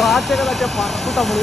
കാറ്റൊക്കെ തട്ടിയ പറക്കും നമ്മൾ.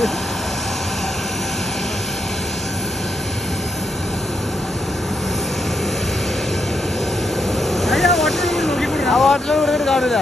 ആ വാട്ടിലെ കാണില്ല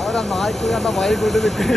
അവരാ നായ്ക്ക് വായി കൊണ്ട് നിൽക്കുന്നു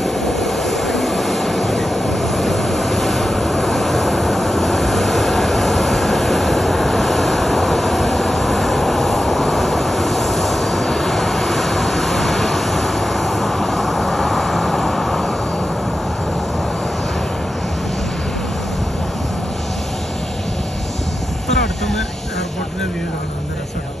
അടുത്തുനിന്ന് എയർപോർട്ടിലെ വ്യൂ കാണാം നല്ല രസമാണ്.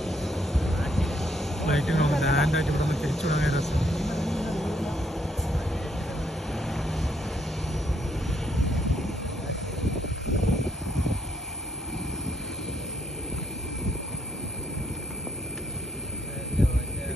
ഫ്ലൈറ്റ് കാണും ലാൻഡായിട്ട് ഇവിടെ നിന്ന് തിരിച്ചു തുടങ്ങിയ രസം.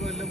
കൊല്ലം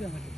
ലെവലിലേക്ക് അറിയാം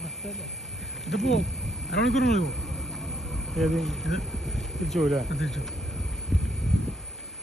ഉം. ഇതിപ്പോ അരമണിക്കൂർ മതിയോ ഏത്? ഇത് തിരിച്ചു പോരാ പ്രത്യേകിച്ചു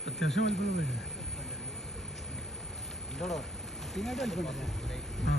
അത്യാവശ്യം ഇതിനായിട്ട് വലിപ്പമുണ്ടല്ലേ ആ.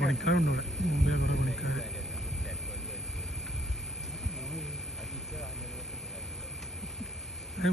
പണിക്കാരുണ്ട് ഇവിടെ മുമ്പേ കുറേ പണിക്കാർ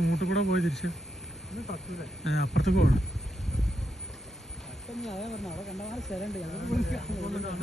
മൂട്ടിൽ കൂടെ പോയി തിരിച്ച്? അപ്പുറത്തേക്ക് പോകണം.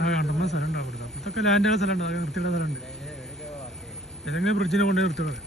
ആ കണ്ടമാൻ സ്ഥലം ഉണ്ടാവും അവിടുത്തെ അപ്പുറത്തൊക്കെ ലാൻഡുള്ള സ്ഥലമുണ്ട്. അതൊക്കെ സ്ഥലം ഉണ്ട് ഏതെങ്കിലും ബ്രിഡ്ജിനെ കൊണ്ടുപോയി നിർത്തിയിടത്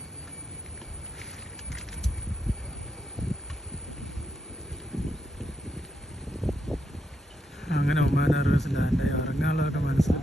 അങ്ങനെ ഒമാൻ എയർവേസ് ലാൻഡായി ഇറങ്ങാനുള്ളതൊക്കെ മനസ്സിൽ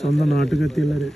സ്വന്തം നാട്ടിൽ എത്തിയുള്ളവര്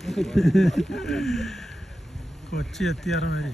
കൊച്ചി എത്തിയാറ മാതിരി